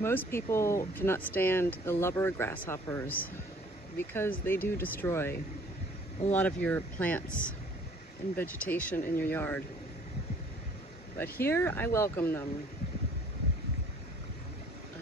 Most people cannot stand the lubber grasshoppers because they do destroy a lot of your plants and vegetation in your yard. But here I welcome them.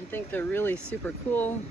I think they're really super cool.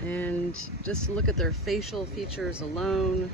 And just look at their facial features alone.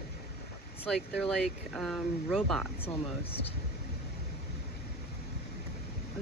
It's like they're like um, robots almost.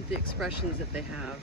The expressions that they have.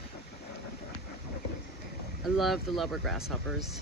I love the Lubber grasshoppers.